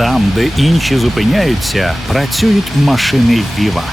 Там, де інші зупиняються, працюють машини Віва.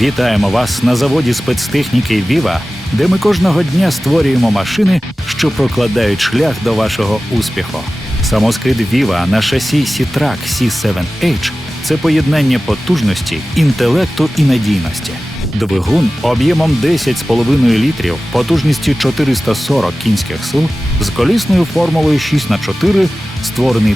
Вітаємо вас на заводі спецтехніки Віва, де ми кожного дня створюємо машини, що прокладають шлях до вашого успіху. Самоскид Віва на шасі Сітрак C7H – це поєднання потужності, інтелекту і надійності. Двигун об'ємом 10,5 літрів, потужністю 440 кінських сил з колісною формулою 6х4, створений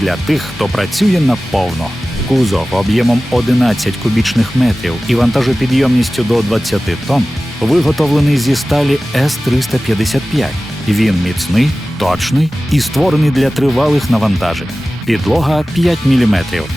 для тих, хто працює наповно. Кузов об'ємом 11 кубічних метрів і вантажопідйомністю до 20 тонн виготовлений зі сталі С-355. Він міцний, точний і створений для тривалих навантажень. Підлога 5 мм,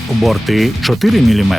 борти 4 мм.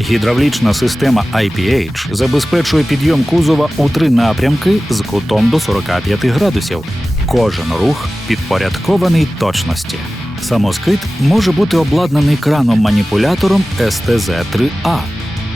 Гідравлічна система IPH забезпечує підйом кузова у три напрямки з кутом до 45 градусів. Кожен рух підпорядкований точності. Самоскид може бути обладнаний краном-маніпулятором STZ-3A.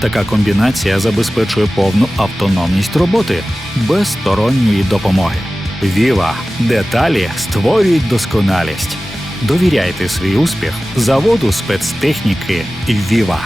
Така комбінація забезпечує повну автономність роботи без сторонньої допомоги. Віва деталі створюють досконалість. Довіряйте свій успіх заводу спецтехніки Віва.